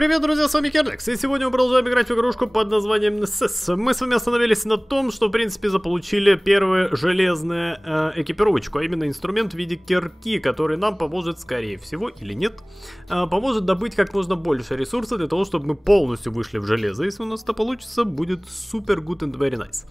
Привет, друзья, с вами Керлекс, и сегодня мы продолжаем играть в игрушку под названием NSS. Мы с вами остановились на том, что, в принципе, заполучили первую железную э, экипировочку, а именно инструмент в виде кирки, который нам поможет, скорее всего, или нет, э, поможет добыть как можно больше ресурсов для того, чтобы мы полностью вышли в железо. Если у нас это получится, будет супер good and very nice.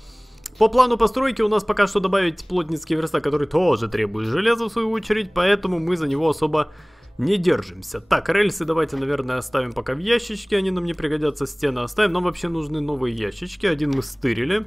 По плану постройки у нас пока что добавить плотницкий верстак, который тоже требует железа в свою очередь, поэтому мы за него особо не держимся. Так, рельсы давайте, наверное, оставим пока в ящичке, они нам не пригодятся, стены оставим. Нам вообще нужны новые ящички, один мы стырили.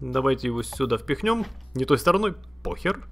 Давайте его сюда впихнем, не той стороной, похер.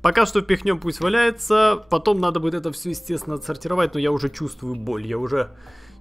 Пока что впихнем, пусть валяется, потом надо будет это все, естественно, отсортировать, но я уже чувствую боль, я уже,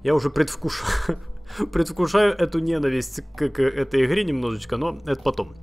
я уже предвкушаю, предвкушаю эту ненависть к, к этой игре немножечко, но это потом.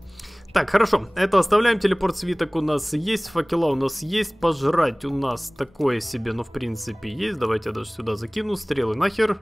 Так, хорошо, это оставляем, телепорт свиток у нас есть, факела у нас есть, пожрать у нас такое себе, ну в принципе есть, давайте я даже сюда закину, стрелы нахер,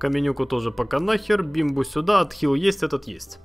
каменюку тоже пока нахер, бимбу сюда, отхил есть, этот есть.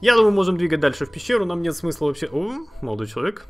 Я думаю, можем двигать дальше в пещеру, нам нет смысла вообще... О, молодой человек.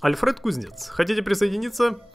Альфред Кузнец, хотите присоединиться?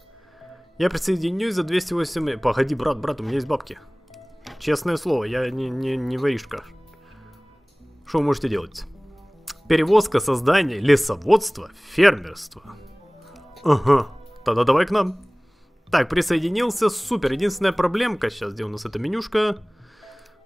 Я присоединюсь за 208... Погоди, брат, брат, у меня есть бабки. Честное слово, я не, не, не воришка. Что вы можете делать? Перевозка, создание, лесоводство, фермерство. Ага, тогда давай к нам. Так, присоединился, супер. Единственная проблемка сейчас, где у нас эта менюшка?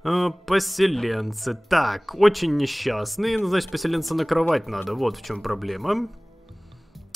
Э, поселенцы. Так, очень несчастные, ну, значит, поселенца накрывать надо. Вот в чем проблема.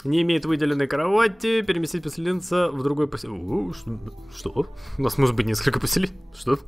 Не имеет выделенной кровати, переместить поселенца в другой поселение. Что? У нас может быть несколько поселений. Что?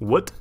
What?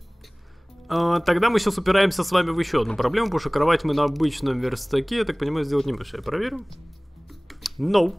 А, тогда мы сейчас упираемся с вами в еще одну проблему, потому что кровать мы на обычном верстаке, я так понимаю, сделать не можем. Я проверю. No.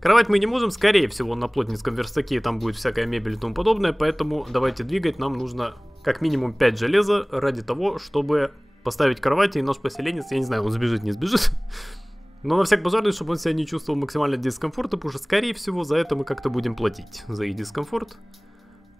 Кровать мы не можем, скорее всего, на плотницком верстаке там будет всякая мебель и тому подобное, поэтому давайте двигать, нам нужно как минимум 5 железа ради того, чтобы поставить кровать, и наш поселенец, я не знаю, он сбежит, не сбежит, но на всякий пожарный, чтобы он себя не чувствовал максимально дискомфорта, потому что, скорее всего, за это мы как-то будем платить, за их дискомфорт,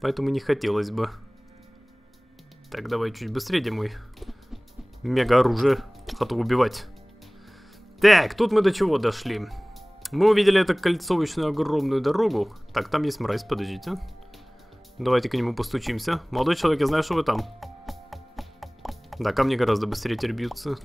поэтому не хотелось бы. Так, давай чуть быстрее, где мой мега-оружие. Хочу убивать. Так, тут мы до чего дошли? Мы увидели эту кольцовочную огромную дорогу. Так, там есть мразь, подождите. Давайте к нему постучимся. Молодой человек, я знаю, что вы там. Да, камни гораздо быстрее теперь бьются.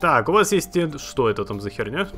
Так, у вас есть... Что это там за херня?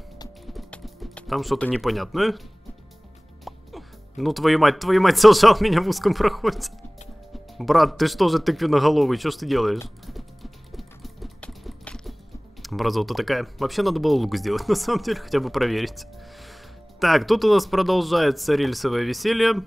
Там что-то непонятное. Ну, твою мать, твою мать, сажал меня в узком проходе. Брат, ты что же тыквенноголовый? Что ж ты делаешь? Мразота такая. Вообще надо было лук сделать, на самом деле, хотя бы проверить. Так, тут у нас продолжается рельсовое веселье.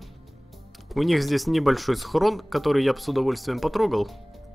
У них здесь небольшой схрон, который я бы с удовольствием потрогал.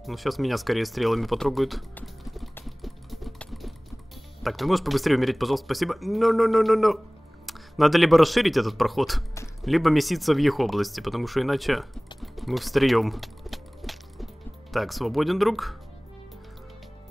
Но сейчас меня скорее стрелами потрогают. Так, ты можешь побыстрее умереть, пожалуйста, спасибо. Ну-ну-ну-ну-ну. Надо либо расширить этот проход, либо меситься в их области, потому что иначе мы встреем. Так, свободен, друг.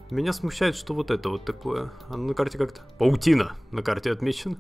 Меня смущает, что вот это вот такое. А на карте как-то... Паутина на карте отмечен.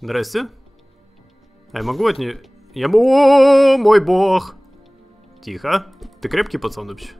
Здрасте. А я могу от нее... Я... О, мой бог! Тихо. Ты крепкий пацан вообще?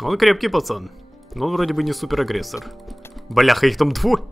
Он крепкий пацан. Но он вроде бы не супер агрессор. Бляха, их там двое.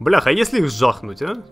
Бляха, а если их жахнуть, а?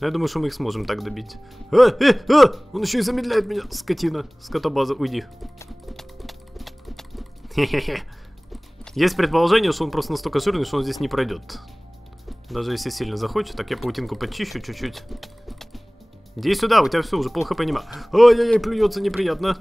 Я думаю, что мы их сможем так добить. А, э, а! Он еще и замедляет меня, скотина. Скотобаза, уйди. Хе-хе-хе. Есть предположение, что он просто настолько жирный, что он здесь не пройдет. Даже если сильно захочет. Так, я паутинку почищу чуть-чуть. Иди сюда, у тебя все, уже плохо понимаю. Ай-яй-яй, плюется неприятно.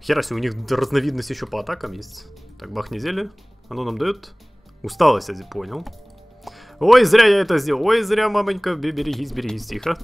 Хераси, у них разновидность еще по атакам есть. Так, бахни зелье. Оно нам дает? Усталость, я понял. Ой, зря я это сделал. Ой, зря, мамонька. Берегись, берегись, тихо.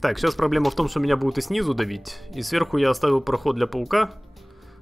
Так, сейчас проблема в том, что меня будут и снизу давить. И сверху я оставил проход для паука.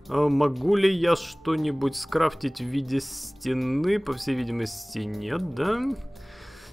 А могу ли я что-нибудь скрафтить в виде стены? По всей видимости, нет, да?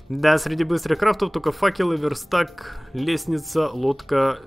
Да, среди быстрых крафтов только факелы, верстак, лестница, лодка.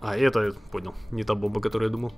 А, это, понял, не та бомба, которую я думал.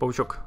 Паучок,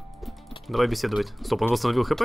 давай беседовать. Стоп, он восстановил хп?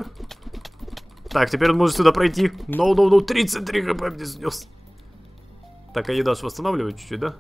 Так, теперь он может сюда пройти. No, no, no, 33 хп мне снес. Так, а еда восстанавливает чуть-чуть, да?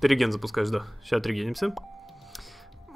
Ты реген запускаешь, да. Сейчас отрегенимся.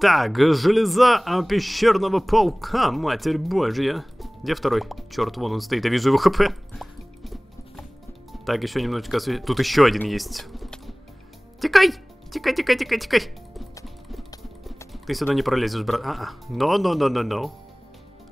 Так, железа а, пещерного паука, матерь божья. Где второй? Черт, вон он стоит, я вижу его хп. Так, еще немножечко освещения. Тут еще один есть. Тикай! Тикай, тикай, тикай, тикай! Ты сюда не пролезешь, брат. А, а. Но, но, но, но, но.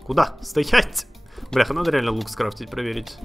Куда? Стоять! Бляха, надо реально лук скрафтить, проверить.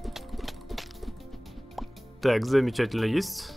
Так, замечательно есть.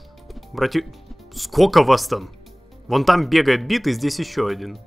Братья... Сколько вас там? Вон там бегает бит, и здесь еще один.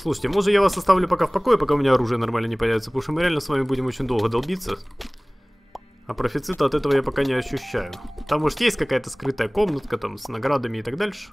Слушайте, может я вас оставлю пока в покое, пока у меня оружие нормально не появится, потому что мы реально с вами будем очень долго долбиться. А профицита от этого я пока не ощущаю. Там, может, есть какая-то скрытая комнатка там с наградами и так дальше.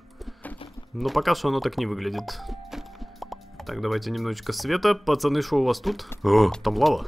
Но пока что оно так не выглядит. Так, давайте немножечко света. Пацаны, что у вас тут? О, там лава.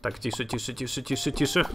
Так, тише, тише, тише, тише, тише.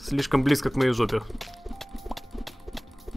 Слишком близко к моей жопе.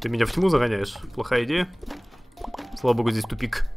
Ты меня в тьму загоняешь? Плохая идея. Слава богу, здесь тупик.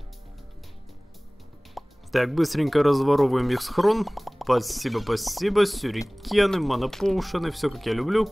Так, быстренько разворовываем их схрон. Спасибо, спасибо. Сюрикены, монопоушены, все как я люблю.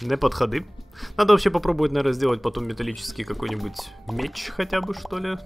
Не подходы. Надо вообще попробовать, наверное, сделать потом металлический какой-нибудь меч хотя бы, что ли.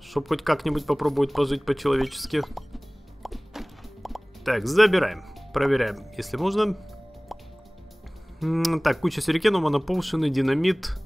Чтоб хоть как-нибудь попробовать пожить по-человечески. Так, забираем. Проверяем, если можно. Так, куча сюрикенов, монопоушены, динамит,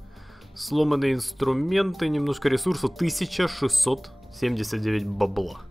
сломанные инструменты, немножко ресурсов. 1679 бабла.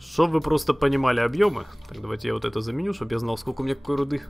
Чтоб вы просто понимали объемы. Так, давайте я вот это заменю, чтобы я знал, сколько у меня какой руды.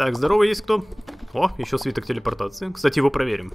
Так, здорово, есть кто? О, еще свиток телепортации. Кстати, его проверим.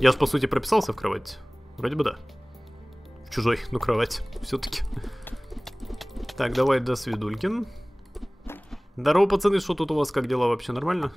Я же, по сути, прописался в кровать. Вроде бы да. В чужой, ну, кровать. Все-таки. Так, давай до свидулькин. Здорово, пацаны, что тут у вас, как дела вообще, нормально?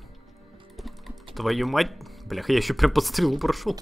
Твою мать. Блях, я еще прям под стрелу прошел.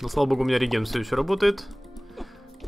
Но, слава богу, у меня реген все еще работает.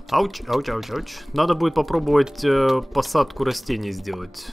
Ауч, ауч, ауч, ауч. Надо будет попробовать э, посадку растений сделать.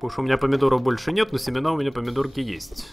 Потому что у меня помидоров больше нет, но семена у меня помидорки есть.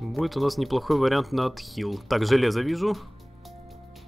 Будет у нас неплохой вариант на отхил. Так, железо вижу.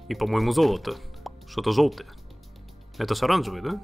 И, по-моему, золото. Что-то желтое. Это же оранжевый, да?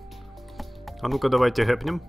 А ну-ка, давайте гэпнем.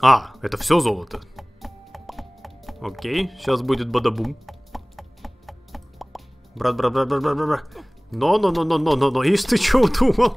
А, это все золото. Окей, сейчас будет бадабум. Брат, брат, брат, брат, брат, брат. Но, но, но, но, но, но, но, ишь ты что удумал?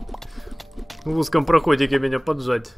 В узком проходике меня поджать.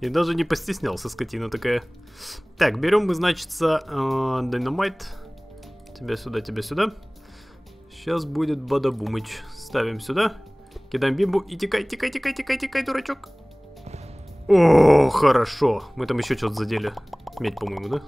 И даже не постеснялся, скотина такая. Так, берем мы, значит, э, динамайт. Тебя сюда, тебя сюда. Сейчас будет Бадабумыч. Ставим сюда. Кидаем бимбу и тикай, тикай, тикай, тикай, тикай, дурачок. О, хорошо. Мы там еще что-то задели. Медь, по-моему, да?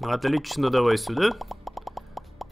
Да. Отлично, давай сюда.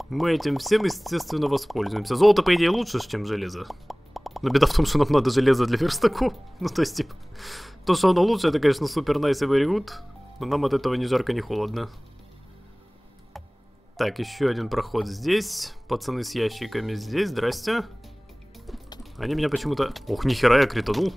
Мы этим всем, естественно, воспользуемся. Золото, по идее, лучше, чем железо. Но беда в том, что нам надо железо для верстаку. Ну, то есть, типа... То, что оно лучше, это, конечно, супер nice и very good. Но нам от этого ни жарко, ни холодно. Так, еще один проход здесь. Пацаны с ящиками здесь. Здрасте. Они меня почему-то... Ох, нихера я кританул.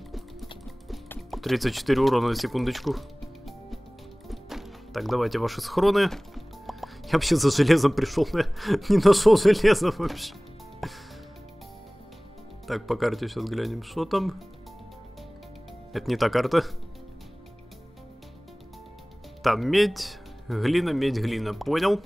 34 урона на секундочку. Так, давайте ваши схроны. Я вообще за железом пришел, я не нашел железа вообще. Так, по карте сейчас глянем, что там. Это не та карта. Там медь, глина, медь, глина. Понял.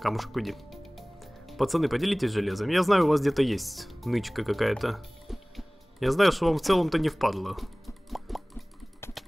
Камушек уйди. Пацаны, поделитесь железом. Я знаю, у вас где-то есть нычка какая-то. Я знаю, что вам в целом-то не впадло.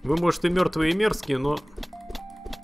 Вы, может, и мертвые, и мерзкие, но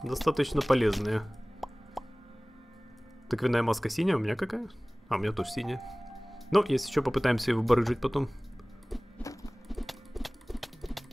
достаточно полезные. Тыквенная маска синяя, у меня какая? А, у меня тоже синяя. Ну, если еще попытаемся его барыжить потом.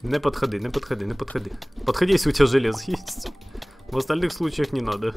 Не подходи, не подходи, не подходи. Подходи, если у тебя железо есть. В остальных случаях не надо.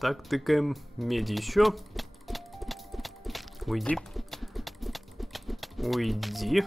Так, тыкаем меди еще. Уйди. Уйди.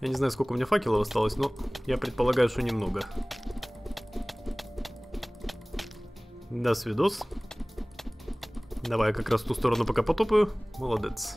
Я не знаю, сколько у меня факелов осталось, но я предполагаю, что немного. Да, свидос. Давай я как раз в ту сторону пока потопаю. Молодец.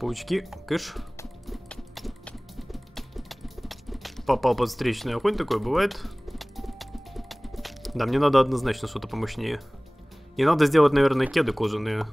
Паучки, кыш. Попал под встречный огонь, такое бывает. Да, мне надо однозначно что-то помощнее. И надо сделать, наверное, кеды кожаные.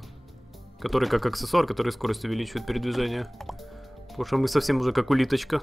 Которые как аксессуар, которые скорость увеличивают передвижение. Потому что мы совсем уже как улиточка.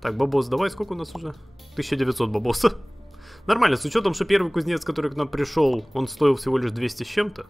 Так, бабос, давай, сколько у нас уже? 1900 бабоса. Нормально, с учетом, что первый кузнец, который к нам пришел, он стоил всего лишь 200 с чем-то.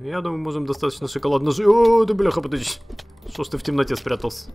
Я думаю, можем достаточно шоколадно жить. О, ты бляха, подожди. Что ж ты в темноте спрятался?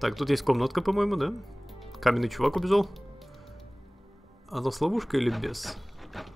Так, тут есть комнатка, по-моему, да? Каменный чувак убежал. Она с ловушкой или без?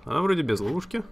Она вроде без ловушки.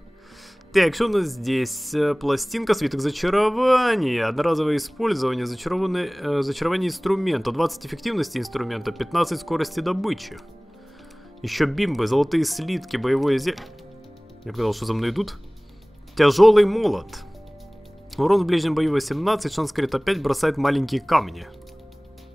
Так, что у нас здесь? Э, пластинка, свиток зачарования, одноразовое использование, зачарованное, э, зачарование инструмента, 20 эффективности инструмента, 15 скорости добычи. Еще бимбы, золотые слитки, боевое зелье. Я показал, что за мной идут. Тяжелый молот. Урон в ближнем бою 18, шанс крит опять бросает маленькие камни.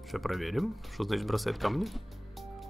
Сейчас проверим, что значит бросает камни.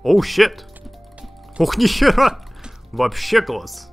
Оу, oh, щет! Ух, нихера! Вообще класс!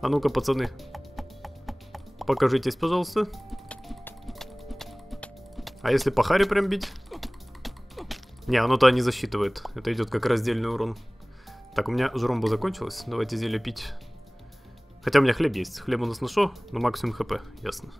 А ну-ка, пацаны, Покажитесь, пожалуйста. А если по харе прям бить? Не, оно-то не засчитывает. Это идет как раздельный урон. Так, у меня жромба закончилась. Давайте зелье пить. Хотя у меня хлеб есть. Хлеб у нас на шо, но максимум хп, ясно.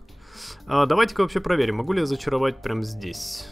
А, Давайте-ка вообще проверим, могу ли я зачаровать прям здесь.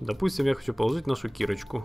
Допустим, я хочу положить нашу кирочку.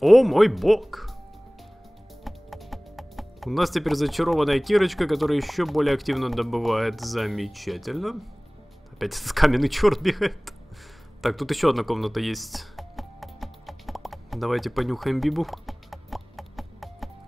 О мой бог! У нас теперь зачарованная кирочка, которая еще более активно добывает. Замечательно. Опять этот каменный черт бегает. Так, тут еще одна комната есть. Давайте понюхаем Бибу.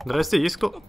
Здрасте, есть кто?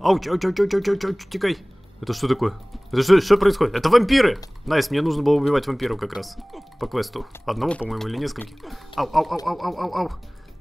Ouch, ouch, ouch, ouch, ouch, ouch, ouch, тикай. Это что такое? Это что, что происходит? Это вампиры! Nice, мне нужно было убивать вампиров как раз. По квесту. Одного, по-моему, или нескольких. Ау, ау, ау, ау, ау, ау, ау.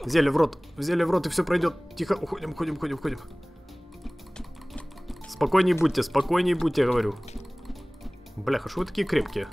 Зелье в рот. Зелье в рот, и все пройдет. Тихо, уходим, уходим, уходим, уходим. Спокойней будьте, спокойней будьте, говорю. Бляха, что вы такие крепкие?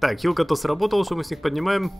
Так, хилка-то сработала, что мы с них поднимаем.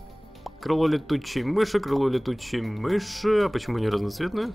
Крыло летучей мыши, крыло летучей мыши. А почему не разноцветное?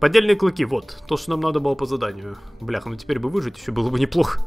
Поддельные клыки, вот. То, что нам надо было по заданию. Бляха, ну теперь бы выжить еще было бы неплохо.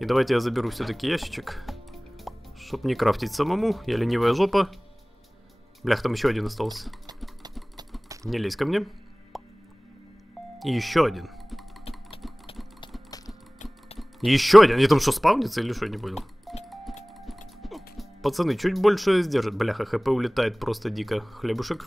И давайте я заберу все-таки ящичек. Чтоб не крафтить самому. Я ленивая жопа. Блях, там еще один остался. Не лезь ко мне. И еще один. Еще один. Они там что, спавнится или что, не понял? Пацаны, чуть больше сдержит. Бляха, хп улетает просто дико. Хлебушек.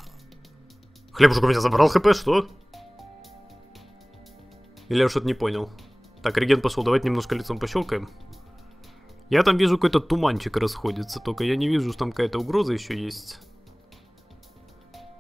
Хлебушек у меня забрал хп, что? Или я что-то не понял. Так, реген пошел, давайте немножко лицом пощелкаем. Я там вижу какой-то туманчик расходится, только я не вижу, что там какая-то угроза еще есть.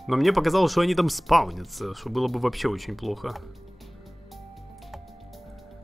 Но мне показалось, что они там спаунятся, что было бы вообще очень плохо.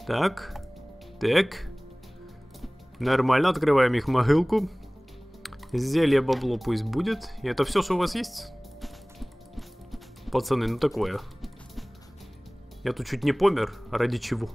Так. Так. Нормально, открываем их могилку. Зелье бабло пусть будет. И это все, что у вас есть? Пацаны, ну такое. Я тут чуть не помер. Ради чего?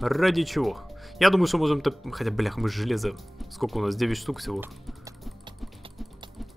Ради чего? Я думаю, что можем... Хотя, блях, мы железо... Сколько у нас? 9 штук всего.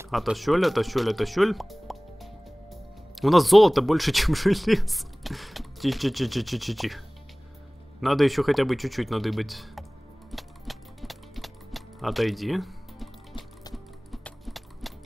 Отощель, отощель, отощель. У нас золото больше, чем желез. Чи-чи-чи-чи-чи-чи-чи. Надо еще хотя бы чуть-чуть надыбать. Отойди.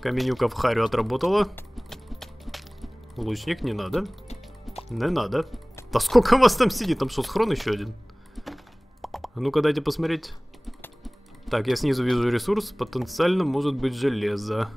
Каменюка в харю отработала. Лучник, не надо. Не надо. Да сколько вас там сидит? Там что, схрон еще один? А ну-ка дайте посмотреть. Так, я снизу вижу ресурс. Потенциально может быть железо.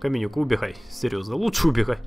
Каменюка, убегай. Серьезно, лучше убегай.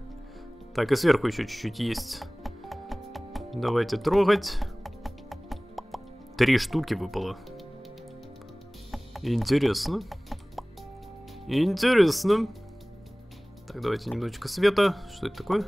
Так, и сверху еще чуть-чуть есть. Давайте трогать. Три штуки выпало. Интересно. Интересно. Так, давайте немножечко света. Что это такое?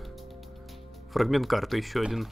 Фрагмент карты еще один.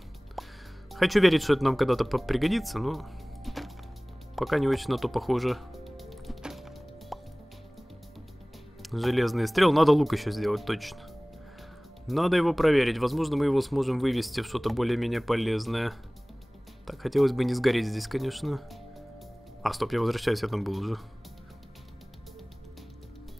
Хочу верить, что это нам когда-то пригодится, но... Пока не очень на то похоже. Железный стрел. Надо лук еще сделать, точно. Надо его проверить. Возможно, мы его сможем вывести в что-то более-менее полезное. Так, хотелось бы не сгореть здесь, конечно. А, стоп, я возвращаюсь, я там был уже.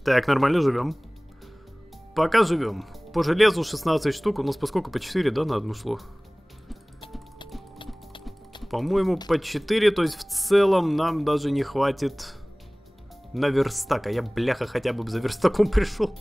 Так, нормально живем. Пока живем. По железу 16 штук, у нас поскольку по 4, да, на одну шло? По-моему, по 4, то есть в целом нам даже не хватит на верстак. А я, бляха, хотя бы за верстаком пришел.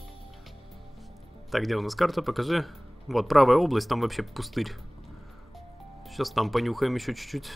Так, где у нас карта? Покажи. Вот, правая область, там вообще пустырь. Сейчас там понюхаем еще чуть-чуть.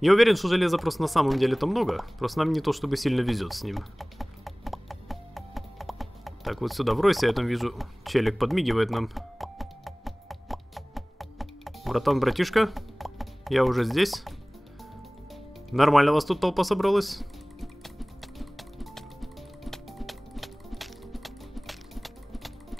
Не уверен, что железа просто на самом деле там много. Просто нам не то чтобы сильно везет с ним. Так, вот сюда вройся, я там вижу, челик подмигивает нам. Братан, братишка, я уже здесь. Нормально у вас тут толпа собралась.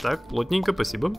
Так, плотненько, спасибо.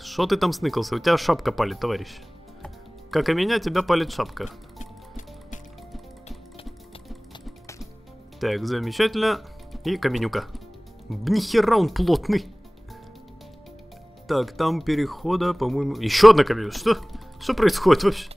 Что ты там сныкался? У тебя шапка палит, товарищ. Как и меня, тебя палит шапка. Так, замечательно. И каменюка. Нихера он плотный. Так, там перехода, по-моему... Еще одна каменюка. Что? Что происходит вообще?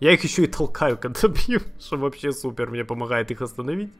Я их еще и толкаю, когда бью. Что вообще супер, мне помогает их остановить.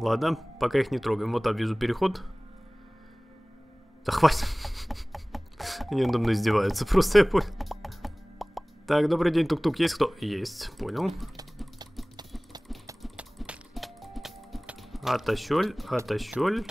Ладно, пока их не трогаем. Вот там вижу переход. Да хватит. Они надо мной издеваются, просто я понял. Так, добрый день, тук-тук, есть кто? Есть, понял. Отощель, отощель.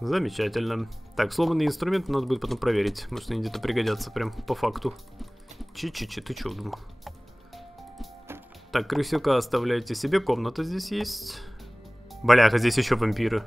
Замечательно. Так, сломанный инструмент надо будет потом проверить. Может, они где-то пригодятся прям по факту. Чи-чи-чи, ты чё думал? Так, крысюка оставляйте себе, комната здесь есть. Бляха, здесь еще вампиры.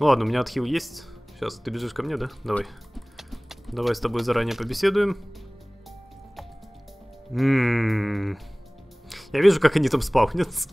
Ну ладно, у меня отхил есть. Сейчас, ты бежишь ко мне, да? Давай. Давай с тобой заранее побеседуем. Ммм. Я вижу, как они там спавнятся.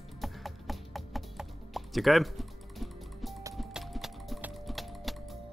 Текаем.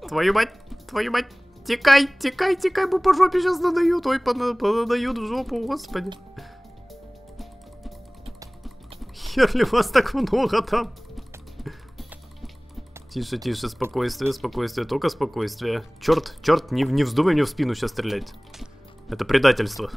Твою мать, твою мать. Текай, текай, текай, мы по жопе сейчас надают. Ой, понадают в жопу, господи. Хер ли вас так много там? Тише, тише, спокойствие, спокойствие, только спокойствие. Черт, черт, не, не вздумай мне в спину сейчас стрелять. Это предательство.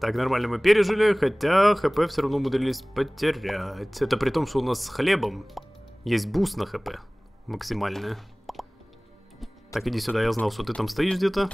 Так, нормально мы пережили, хотя HP все равно умудрились потерять. Это при том, что у нас с хлебом есть буст на HP. Максимальная. Так, иди сюда, я знал, что ты там стоишь где-то.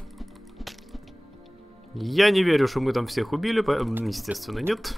Я не верю, что мы там всех убили, по... естественно, нет.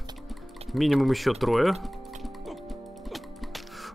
Минимум еще трое.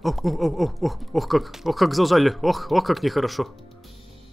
Ох, ох, ох, ох, ох, как, ох, как зажали, ох, ох, как нехорошо.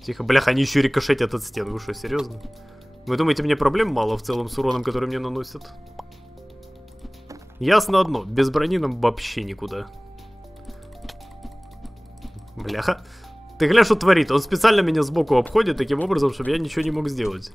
Тихо, блях, они еще рикошетят от стен, вы что, серьезно? Вы думаете, мне проблем мало в целом с уроном, который мне наносят? Ясно одно, без брони нам вообще никуда. Бляха. Ты глянь, что творит. Он специально меня сбоку обходит таким образом, чтобы я ничего не мог сделать.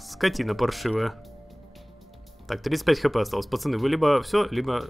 Скотина паршивая. Так, 35 хп осталось. Пацаны, вы либо все, либо...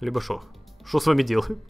Либо что? Что с вами делаем?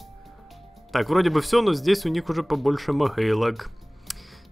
Так, вроде бы все, но здесь у них уже побольше могилок.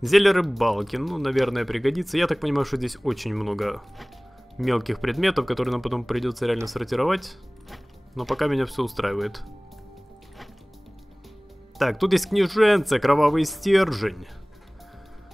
Зелье рыбалки, ну, наверное, пригодится. Я так понимаю, что здесь очень много мелких предметов, которые нам потом придется реально сортировать. Но пока меня все устраивает. Так, тут есть книженца, кровавый стержень.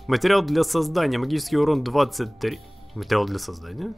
Материал для создания, магический урон 23. Материал для создания?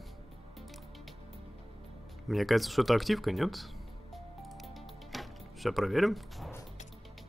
Мне кажется, что это активка, нет? Сейчас проверим.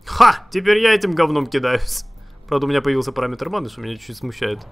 Ха! Теперь я этим говном кидаюсь. Правда, у меня появился параметр маны, что меня чуть-чуть смущает.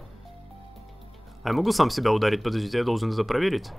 А я могу сам себя ударить? Подождите, я должен это проверить.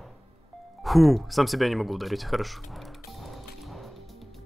Фу, сам себя не могу ударить, хорошо.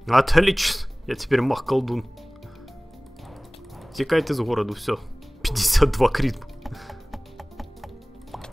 Отлично. Я теперь мах-колдун. Текает из города, все. 52 крит.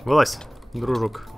Вылазь, дружок.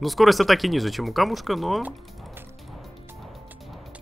Ну, скорость атаки ниже, чем у камушка, но...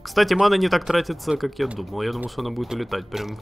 Кстати, мана не так тратится, как я думал. Я думал, что она будет улетать прям.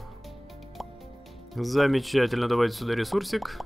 Замечательно, давайте сюда ресурсик.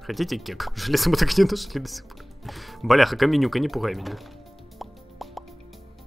Хотите кек? Железо мы так не нашли до сих пор. Бляха, каменюка, не пугай меня.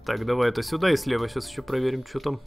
Так, давай это сюда и слева сейчас еще проверим, что там.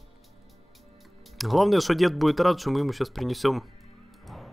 Главное, что дед будет рад, что мы ему сейчас принесем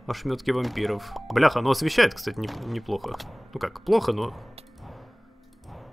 ошметки вампиров. Бляха, оно освещает, кстати, не, неплохо. Ну как, плохо, но...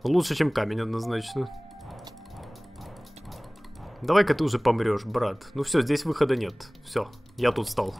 Лучше, чем камень, однозначно. Давай-ка ты уже помрешь, брат. Ну все, здесь выхода нет. Все, я тут стал.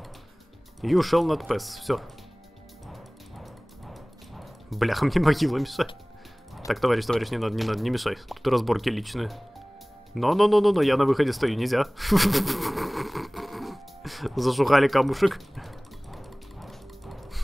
You shall not pass. Все. Бляха, мне могила мешает. Так, товарищ, товарищ, не надо, не надо, не мешай. Тут разборки личные. Но-но-но-но-но, я на выходе стою, нельзя. Зашугали камушек.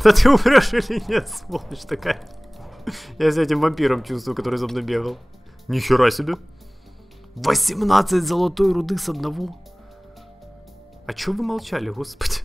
Да ты умрешь или нет, сволочь такая. Я с этим вампиром чувствую, который за мной бегал. Нихера себе. 18 золотой руды с одного. А чё вы молчали, господи?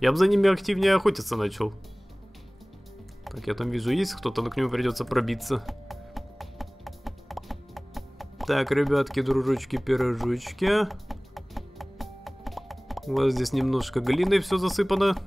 Я бы за ними активнее охотиться начал. Так, я там вижу, есть кто-то, но к нему придется пробиться. Так, ребятки, дружочки, пирожочки. У вас здесь немножко глиной все засыпано.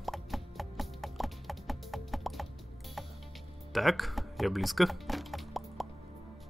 Так, я близко.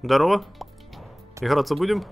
Здорово. Играться будем?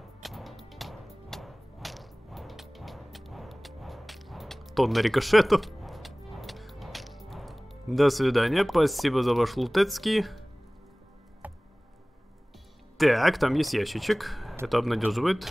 Тонна рикошетов. До свидания, спасибо за ваш лутецкий. Так, там есть ящичек. Это обнадеживает.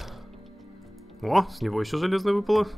О, с него еще железное выпало.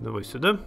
Давай сюда.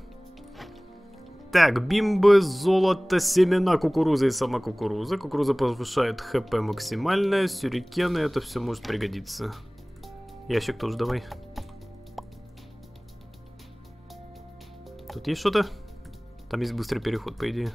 Так, бимбы, золото, семена кукурузы и сама кукуруза. Кукуруза повышает хп максимальное, сюрикены, это все может пригодиться. Ящик тоже давай. Тут есть что-то? Там есть быстрый переход, по идее.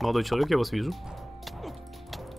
Молодой человек, я вас вижу.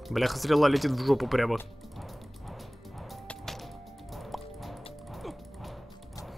Бляха, стрела летит в жопу прямо.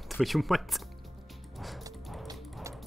Твою мать.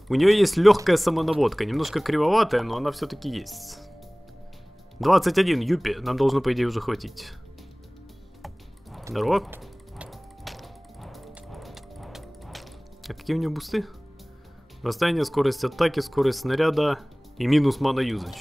У нее есть легкая самонаводка, немножко кривоватая, но она все-таки есть. 21, Юпи, нам должно, по идее, уже хватить. Здорово. А какие у нее бусты? Расстояние, скорость атаки, скорость снаряда и минус мана юзач.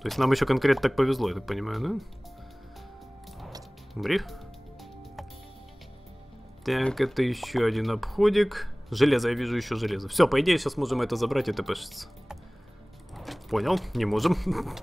То есть нам еще конкретно так повезло, я так понимаю, да? Умри. Так, это еще один обходик. Железо, я вижу еще железо. Все, по идее, сейчас можем это забрать и тпшиться. Понял, не можем.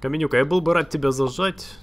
Каменюка, я был бы рад тебя зажать.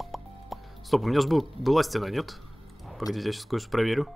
Стоп, у меня же был, была стена, нет? Погодите, я сейчас кое-что проверю.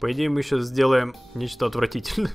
По идее, мы сейчас сделаем нечто отвратительное.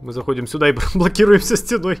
Мы заходим сюда и блокируемся стеной.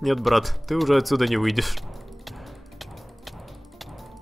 Нет, брат, ты уже отсюда не выйдешь.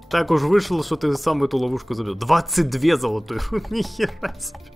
Так уж вышло, что ты сам эту ловушку забил. 22 золотую. Нихера себе.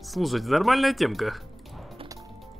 Слушайте, нормальная темка.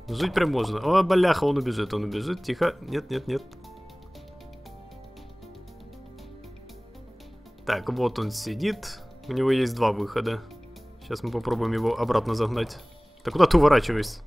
Жить прям можно. О, бляха, он убежит, он убежит. Тихо. Нет, нет, нет. Так, вот он сидит. У него есть два выхода. Сейчас мы попробуем его обратно загнать. Так куда ты уворачиваешься?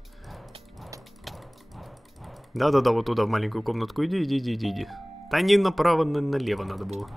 Да-да-да, вот туда, в маленькую комнатку иди, иди, иди, иди. Да не направо, на налево надо было.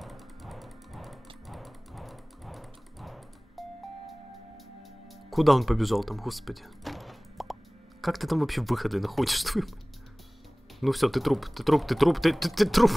Куда он побежал там, господи? Как ты там вообще выходы находишь? Ну все, ты труп, ты труп, ты труп, ты, ты, ты труп.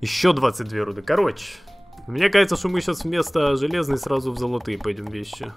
Еще 22 руды. Короче, мне кажется, что мы сейчас вместо железной сразу в золотые пойдем вещи.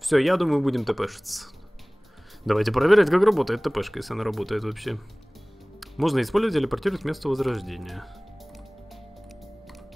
Все, я думаю, будем тпшиться. Давайте проверять, как работает ТПшка, если она работает вообще. Можно использовать телепортировать место возрождения.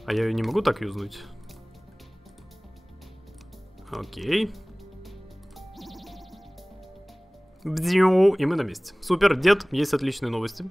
А я ее не могу так юзнуть. Окей. Бдю, и мы на месте. Супер, дед, есть отличные новости.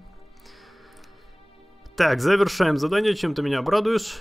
Так, завершаем задание, чем ты меня обрадуешь.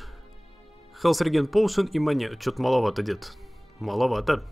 Health Regen и монет. Что-то маловато, дед. Маловато.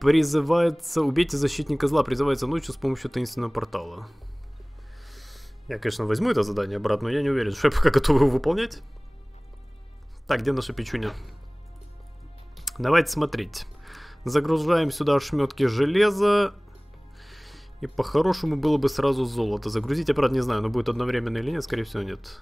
Призывается... Убейте защитника зла. Призывается ночью с помощью таинственного портала. Я, конечно, возьму это задание обратно, но я не уверен, что я пока готов его выполнять. Так, где наша печуня? Давайте смотреть. Загружаем сюда шметки железа. И по-хорошему было бы сразу золото. Загрузить правда, не знаю, но будет одновременно или нет, скорее всего, нет.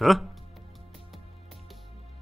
А?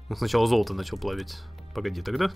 Он сначала золото начал плавить. Погоди, тогда.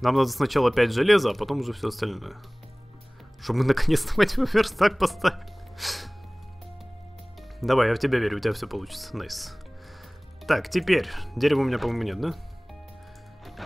Нам надо сначала 5 железа, а потом уже все остальное. Чтобы мы наконец-то верстак поставим. Давай, я в тебя верю, у тебя все получится. Nice. Так, теперь. Дерева у меня, по-моему, нет, да?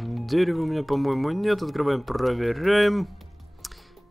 Дерева у меня, по-моему, нет. Открываем, проверяем.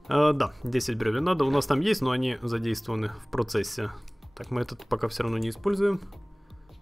А, да, 10 бревен надо. У нас там есть, но они задействованы в процессе. Так, мы этот пока все равно не используем.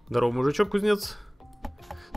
Здорово, мужичок, кузнец.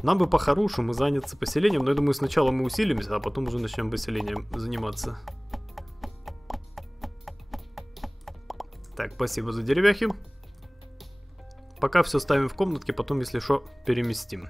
Нам бы по-хорошему заняться поселением, но я думаю, сначала мы усилимся, а потом уже начнем поселением заниматься. Так, спасибо за деревяхи. Пока все ставим в комнатке, потом, если что, переместим.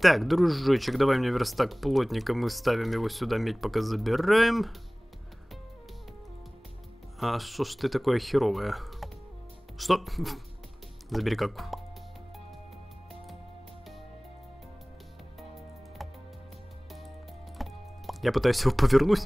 Так, дружочек, давай мне верстак плотника, мы ставим его сюда, медь пока забираем. А что ж ты такое херовое? Что? Забери как. Я пытаюсь его повернуть.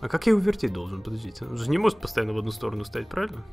А как я его вертеть должен? Подождите. Он же не может постоянно в одну сторону стоять, правильно?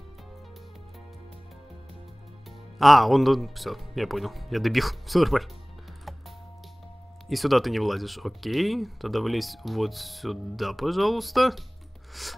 А, он... он все, я понял. Я добил. Все нормально. И сюда ты не влазишь. Окей. Тогда влезь вот сюда, пожалуйста.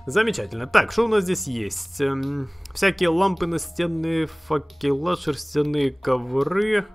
Замечательно. Так, что у нас здесь есть? Эм, всякие лампы настенные, факела, шерстяные ковры.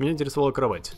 Меня интересовала кровать.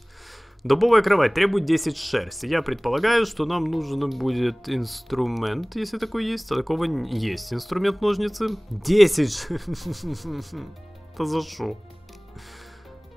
Дубовая кровать требует 10 шерсти. Я предполагаю, что нам нужен будет инструмент, если такой есть. А такого есть. Инструмент ножницы. 10! Это за что?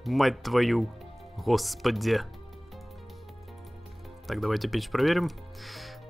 Мать твою. Господи. Так, давайте печь проверим.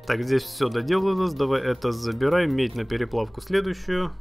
Так, здесь все доделано. Давай это забираем. Медь на переплавку следующую.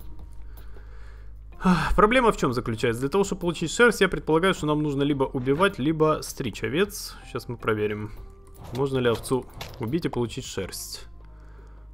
Проблема в чем заключается? Для того, чтобы получить шерсть, я предполагаю, что нам нужно либо убивать, либо стричь овец. Сейчас мы проверим. Можно ли овцу убить и получить шерсть.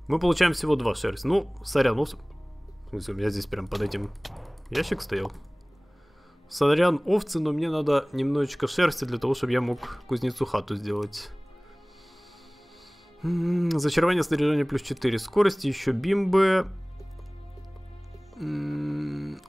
Мы получаем всего два шерсть. Ну, сорян, ну... У меня здесь прям под этим ящик стоял. Сорян, овцы, но мне надо немножечко шерсти для того, чтобы я мог кузнецу хату сделать. Зачарование снаряжения плюс 4. Скорость, еще бимбы.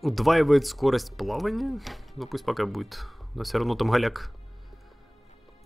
Удваивает скорость плавания. Ну пусть пока будет. Но все равно там голяк.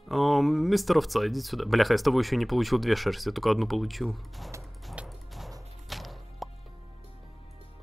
О, мистер овца, иди сюда. Бляха, я с тобой еще не получил две шерсти, только одну получил.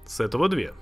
С этого две.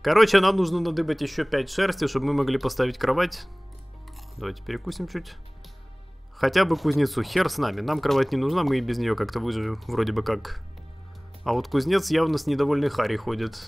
Короче, нам нужно надыбать еще 5 шерсти, чтобы мы могли поставить кровать. Давайте перекусим чуть. Хотя бы кузнецу, хер с нами. Нам кровать не нужна, мы и без нее как-то выживем. Вроде бы как. А вот кузнец явно с недовольной Хари ходит.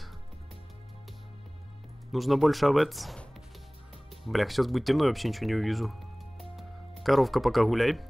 Нужно больше овец. Бля, сейчас будет темно, я вообще ничего не увижу. Коровка пока гуляй.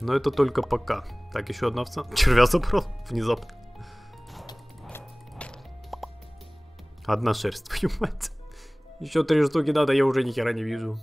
Но это только пока. Так, еще одна овца. Червя забрал внезапно. Одна шерсть, твою мать. Еще три штуки надо, я уже ни хера не вижу.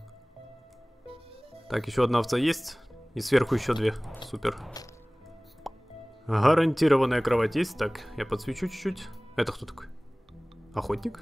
Так, еще одна овца есть. И сверху еще две. Супер. Гарантированная кровать есть. Так, я подсвечу чуть-чуть. Это кто такой? Охотник?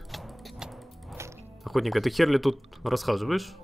Охотник, а ты хер ли тут расхаживаешь?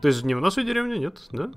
Ты же не в нашей деревне, нет? Да?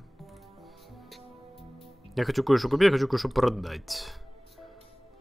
Я хочу кое-что купить, я хочу кое-что продать.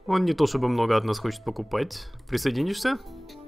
Он не то чтобы много от нас хочет покупать. Присоединишься?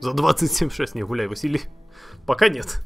За 27,6 не гуляй, Василий. Пока нет.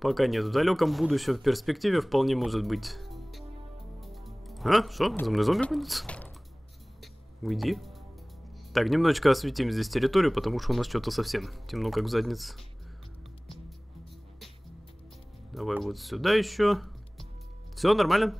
Пока нет. В далеком будущем, в перспективе вполне может быть. А? Что? За мной зомби гонится? Уйди. Так, немножечко осветим здесь территорию, потому что у нас что-то совсем темно, как в заднице. Давай вот сюда еще. Все, нормально?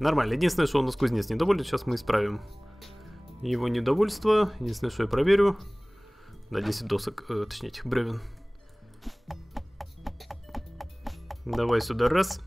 Нормально. Единственное, что у нас кузнец недоволен, сейчас мы исправим его недовольство. Единственное, что я проверю. На 10 досок, э, точнее, бревен. Давай сюда раз.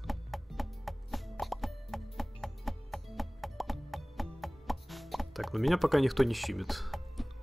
Так, но меня пока никто не щимит.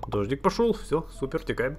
Дождик пошел, все, супер, текаем.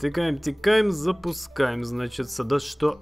Текаем, текаем, запускаем, значит, да что...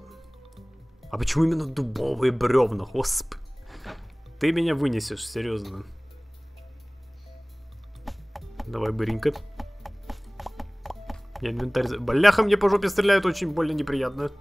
А почему именно дубовые бревна, господи? Ты меня вынесешь, серьезно. Давай, быренько. Я инвентарь... Бляха, мне по жопе стреляют очень больно неприятно.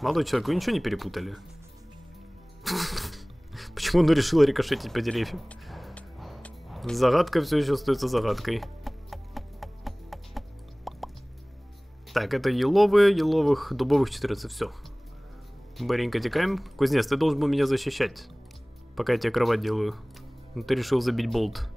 Молодой человек, вы ничего не перепутали? Почему он решил рикошетить по деревьям? Загадка все еще остается загадкой. Так, это еловые, еловых, дубовых 14, все. Быренько текаем. Кузнец, ты должен был меня защищать. Пока я тебе кровать делаю. Но ты решил забить болт.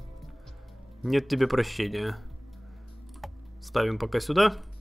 Нет тебе прощения. Ставим пока сюда. Э,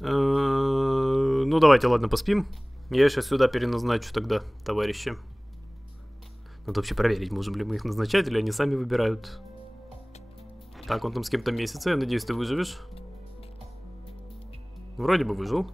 ну давайте, ладно, поспим. Я сейчас сюда переназначу тогда, товарищи. Надо вообще проверить, можем ли мы их назначать, или они сами выбирают. Так, он там с кем-то месяца, я надеюсь, ты выживешь. Вроде бы выжил.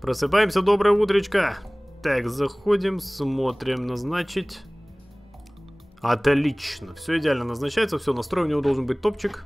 Просыпаемся, доброе утречко. Так, заходим, смотрим, назначить. Отлично, все идеально назначается, все, настрой у него должен быть топчик.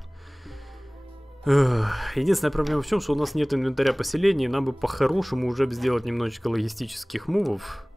Единственная проблема в чем, что у нас нет инвентаря поселения, и нам бы по-хорошему уже сделать немножечко логистических мувов.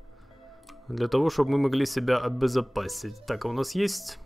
Для того, чтобы мы могли себя обезопасить. Так, а у нас есть...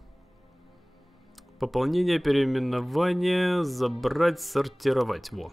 Пополнение, переименование, забрать, сортировать. Во.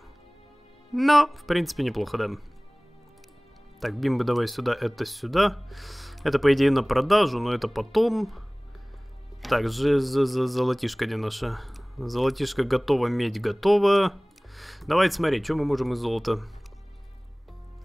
Но, в принципе, неплохо, да. Так, бимбы давай сюда, это сюда. Это, по идее, на продажу, но это потом. Так, же золотишко где наша? Золотишко готово, медь готова. Давайте смотреть, что мы можем из золота.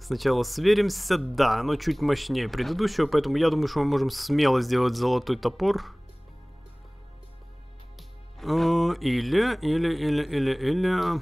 Сначала сверимся. Да, оно чуть мощнее предыдущего, поэтому я думаю, что мы можем смело сделать золотой топор. Э, или, или, или, или, или...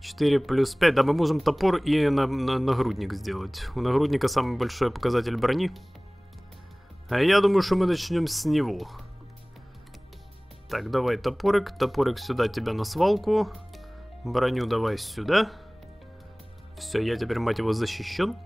4 плюс 5. Да, мы можем топор и на, на, нагрудник сделать. У нагрудника самый большой показатель брони. А я думаю, что мы начнем с него. Так, давай топорик. Топорик сюда, тебя на свалку. Броню давай сюда. Все, я теперь, мать его, защищен.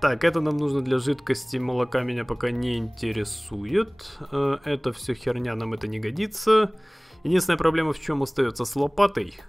Так, это нам нужно для жидкости. Молока меня пока не интересует. Э, это все херня, нам это не годится. Единственная проблема в чем остается с лопатой.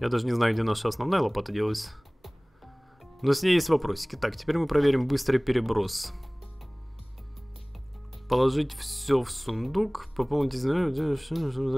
Я даже не знаю, где наша основная лопата делась. Но с ней есть вопросики. Так, теперь мы проверим быстрый переброс. Положить все в сундук. Пополнить, знаю,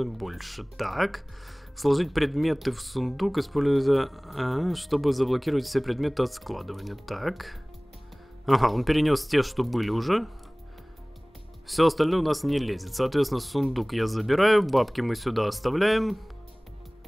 больше. Так. Сложить предметы в сундук, используя, а, чтобы заблокировать все предметы от складывания. Так. Ага, он перенес те, что были уже. Все остальное у нас не лезет. Соответственно, сундук я забираю, бабки мы сюда оставляем.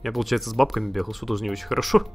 Я, получается, с бабками бегал, что тоже не очень хорошо.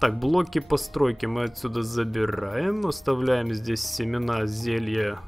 Так, блоки постройки мы отсюда забираем. Оставляем здесь семена, зелья.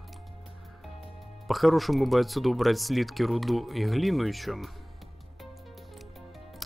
По-хорошему бы отсюда убрать слитки, руду и глину еще.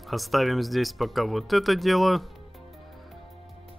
Оставим здесь пока вот это дело.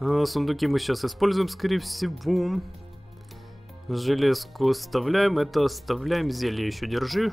А, сундуки мы сейчас используем, скорее всего. Железку оставляем. Это оставляем. Зелье еще держи.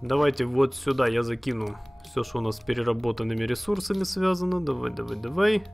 Давайте вот сюда я закину все, что у нас с переработанными ресурсами связано. Давай, давай, давай.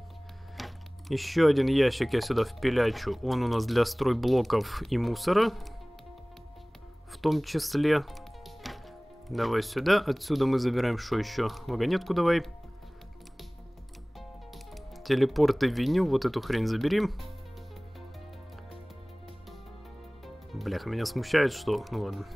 Еще один ящик я сюда впилячу. Он у нас для стройблоков и мусора. Том числе. Давай сюда. Отсюда мы забираем что еще? Вагонетку давай. Телепорты винил. Вот эту хрень заберем. Бляха, меня смущает, что... Ну ладно.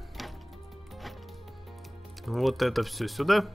Вот это все сюда.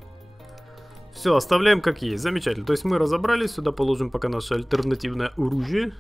Все, оставляем как есть. Замечательно. То есть мы разобрались. Сюда положим пока наше альтернативное оружие.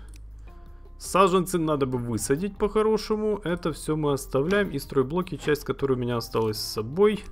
Саженцы надо бы высадить по-хорошему. Это все мы оставляем. И стройблоки, часть, которая у меня осталась с собой.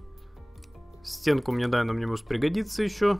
Стенку мне, да, она мне может пригодиться еще.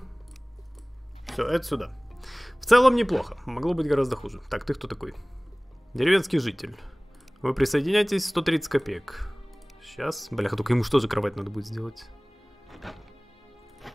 Все, это сюда. В целом неплохо. Могло быть гораздо хуже. Так, ты кто такой? Деревенский житель. Вы присоединяйтесь, 130 копеек. Сейчас. Бляха, только ему что же кровать надо будет сделать?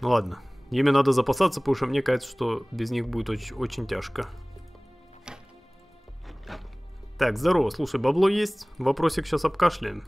Ну ладно, Ими надо запасаться, потому что мне кажется, что без них будет очень, очень тяжко. Так, здорово. Слушай, бабло есть? Вопросик сейчас обкашляем.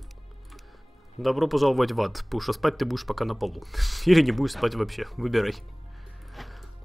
Добро пожаловать в ад, что спать ты будешь пока на полу. Или не будешь спать вообще. Выбирай.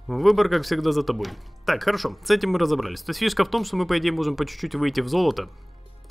Выбор, как всегда, за тобой. Так, хорошо, с этим мы разобрались. То есть фишка в том, что мы, по идее, можем по чуть-чуть выйти в золото.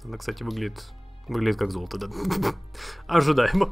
Она, кстати, выглядит... Выглядит как золото, да. Ожидаемо.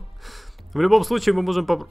В любом случае, мы можем поп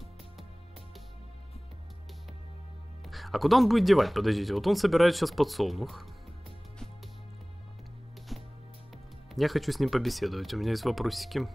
А куда он будет девать? Подождите, вот он собирает сейчас подсолнух. Я хочу с ним побеседовать, у меня есть вопросики.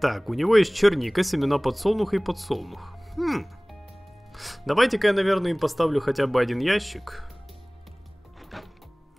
Так, у него есть черника, семена подсолнуха и подсолнух. Хм. Давайте-ка я, наверное, им поставлю хотя бы один ящик.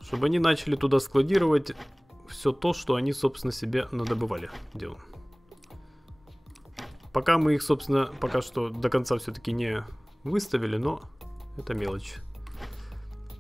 Чтобы они начали туда складировать все то, что они, собственно, себе надобывали. Дело. Пока мы их, собственно, пока что до конца все-таки не выставили, но это мелочь.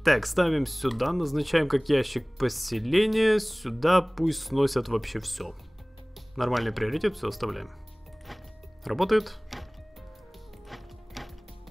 Так, ставим сюда, назначаем как ящик поселения. Сюда пусть сносят вообще все. Нормальный приоритет, все оставляем. Работает.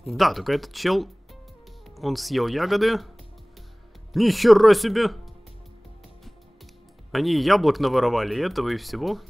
Да, только этот чел, он съел ягоды. Нихера себе! Они яблок наворовали, и этого и всего.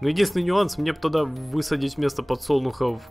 Но единственный нюанс, мне бы тогда высадить вместо подсолнухов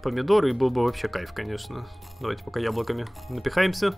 помидоры, и был бы вообще кайф, конечно. Давайте пока яблоками напихаемся.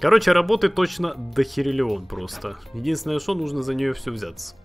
Короче, работы точно дохерелион просто. Единственное, что нужно за нее все взяться.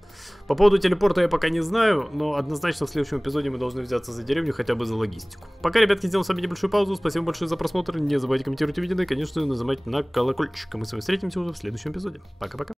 По поводу телепорта я пока не знаю, но однозначно в следующем эпизоде мы должны взяться за деревню, хотя бы за логистику. Пока, ребятки, сделаем с вами небольшую паузу. Спасибо большое за просмотр. Не забывайте комментировать увиденное и, конечно, нажимать на колокольчик. А мы с вами встретимся уже в следующем эпизоде. Пока-пока.